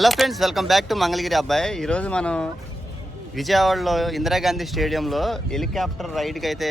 Hello friends welcome back to Mangalagiri అబ్బాయి. ఈరోజు మనం విజయవాడలో ఇందిరాగాంధీ స్టేడియంలో హెలికాప్టర్ రైడ్కి అయితే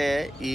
ఈ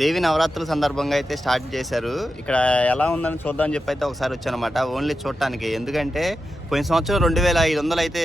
దేవి నవరాత్రుల సందర్భంగా అయితే స్టార్ట్ చేశారు. ఇక్కడ ఎలా ఉందని చూద్దామని చెప్పి అయితే ఒకసారి వచ్చానమాట. ఓన్లీ చూడటానికి. ఎందుకంటే పోయిన సంవత్సరం రెండు వేల ఐదు వందలు అయితే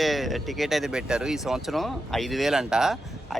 టికెట్ అయితే పెట్టారు. ఈ సంవత్సరం ఐదు వేలంట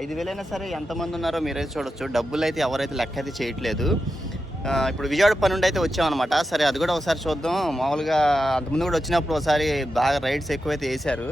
ఐదు వేలైనా సరే ఎంతమంది ఉన్నారో మీరైతే చూడొచ్చు. డబ్బులు అయితే ఎవరైతే లెక్క అయితే చేయట్లేదు. ఇప్పుడు విజయవాడ పని నుండి అయితే వచ్చామన్నమాట. సరే అది కూడా ఒకసారి చూద్దాం. మామూలుగా అంతకుముందు కూడా వచ్చినప్పుడు ఒకసారి బాగా రైడ్స్ ఎక్కువైతే వేశారు.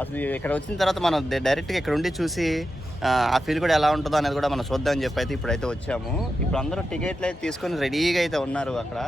అసలు ఇక్కడ వచ్చిన తర్వాత మనం డైరెక్ట్గా ఇక్కడ ఉండి చూసి ఆ, ఫీల్ కూడా ఎలా ఉంటుందో అనేది కూడా మనం చూద్దామని చెప్పి అయితే ఇప్పుడైతే వచ్చాము. ఇప్పుడు అందరూ టికెట్లు అయితే తీసుకొని రెడీగా అయితే ఉన్నారు అక్కడ.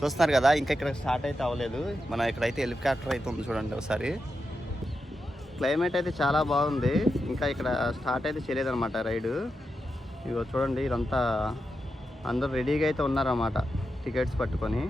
చూస్తున్నారు కదా ఇంకా ఇక్కడ స్టార్ట్ అయితే అవ్వలేదు. మన ఇక్కడైతే హెలికాప్టర్ అయితే ఉంది చూడండి ఒకసారి. క్లైమేట్ అయితే చాలా బాగుంది. ఇంకా ఇక్కడ స్టార్ట్ అయితే చేయలేదన్నమాట రైడు. ఇగో చూడండి ఇదంతా అందరూ రెడీగా అయితే ఉన్నారన్నమాట. టికెట్స్ పట్టుకొని.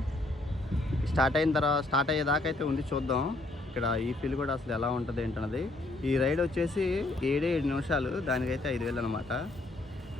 స్టార్ట్ అయిన తర్వాత స్టార్ట్ అయ్యేదాకా అయితే ఉంది చూద్దాం. ఇక్కడ ఈ ఫీల్ కూడా అసలు ఎలా ఉంటుంది ఏంటన్నది. ఈ రైడ్ వచ్చేసి ఏడే ఏడు నిమిషాలు. దానికైతే ఐదు వేలు అనమాట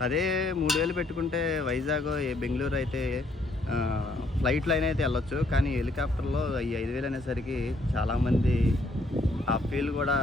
అదే మూడు వేలు పెట్టుకుంటే వైజాగ్ బెంగళూరు అయితే ఫ్లైట్ ఫ్లైట్లో అయినా అయితే వెళ్ళొచ్చు. కానీ హెలికాప్టర్లో ఈ ఐదు వేలు అనేసరికి చాలామంది ఆ ఫీల్ కూడా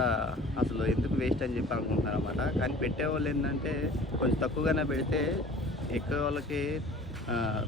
అసలు ఎందుకు వేస్ట్ అని చెప్పి అనుకుంటున్నారు అనమాట కానీ పెట్టేవాళ్ళు ఏంటంటే కొంచెం తక్కువగానే పెడితే ఎక్కువ వాళ్ళకి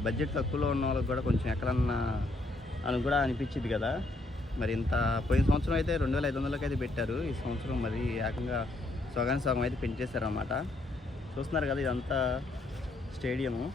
బడ్జెట్ తక్కువలో ఉన్న వాళ్ళకి కూడా కొంచెం ఎక్కడన్నా అని కూడా అనిపించింది కదా. మరి ఇంత పోయిన సంవత్సరం అయితే రెండు వేల ఐదు వందలకి అయితే పెట్టారు. ఈ సంవత్సరం మరి ఏకంగా సగానికి సగం అయితే పెంచేశారనమాట చూస్తున్నారు కదా ఇదంతా స్టేడియము.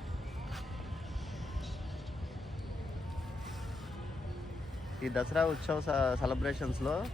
ఈ దసరా ఉత్సవ స- సెలబ్రేషన్స్లో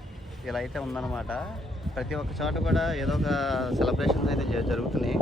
ఇలా అయితే ఉందన్నమాట. ప్రతి ఒక్క చోట కూడా ఏదో ఒక సెలబ్రేషన్స్ అయితే జ- జరుగుతున్నాయి.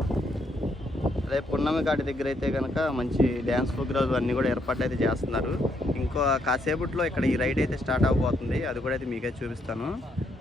అదే పున్నమి ఘాటి దగ్గర అయితే కనుక మంచి డ్యాన్స్ ప్రోగ్రామ్స్ అన్నీ కూడా ఏర్పాట్లు అయితే చేస్తున్నారు. ఇంకో కాసేపట్లో ఇక్కడ ఈ రైడ్ అయితే స్టార్ట్ అవబోతుంది. అది కూడా అయితే మీకే చూపిస్తాను.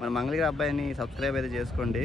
మన మంగళగిరి అబ్బాయిని సబ్స్క్రైబ్ అయితే చేసుకోండి.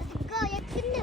అదిగో ఎక్కిండు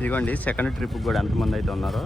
ఇదిగోండి సెకండ్ ట్రిప్ కూడా ఎంతమంది అయితే ఉన్నారో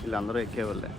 వీళ్ళందరూ ఎక్కేవాళ్ళే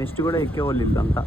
నెక్స్ట్ కూడా ఎక్కేవాళ్ళు వీళ్ళంతా.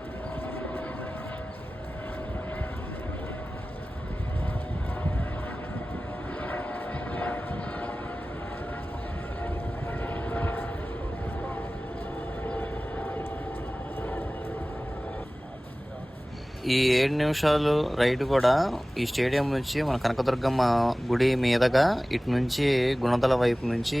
ఈ ఏడు నిమిషాలు రైడ్ కూడా ఈ స్టేడియం నుంచి మన కనకదుర్గమ్మ గుడి మీదగా ఇటు నుంచి గుణదల వైపు నుంచి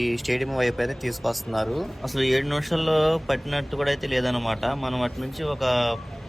ఈ స్టేడియం వైపు అయితే తీసుకొస్తున్నారు అసలు ఏడు నిమిషాల్లో పట్టినట్టు కూడా అయితే లేదనమాట మనం అటు నుంచి ఒక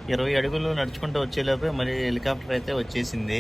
ఇరవై అడుగులు నడుచుకుంటూ వచ్చేలోపే మళ్ళీ హెలికాప్టర్ అయితే వచ్చేసింది.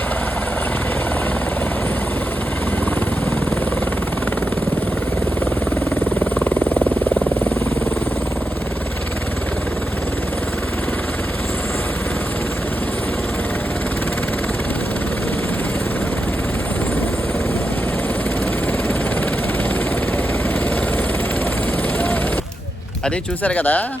అదే చూసారు కదా?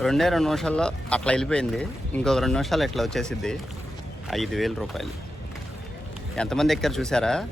రెండే రెండు నిమిషాల్లో అట్లా వెళ్ళిపోయింది. ఇంకొక రెండు నిమిషాలు ఇట్లా వచ్చేసిద్ది. ఐదు వేల రూపాయలు. ఎంతమంది ఎక్కారు చూసారా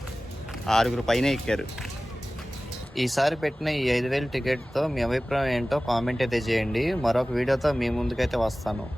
ఆరుగురు పైన ఎక్కారు. ఈసారి పెట్టిన ఈ ఐదు వేల టికెట్తో మీ అభిప్రాయం ఏంటో కామెంట్ అయితే చేయండి. మరొక వీడియోతో మీ ముందుకైతే వస్తాను.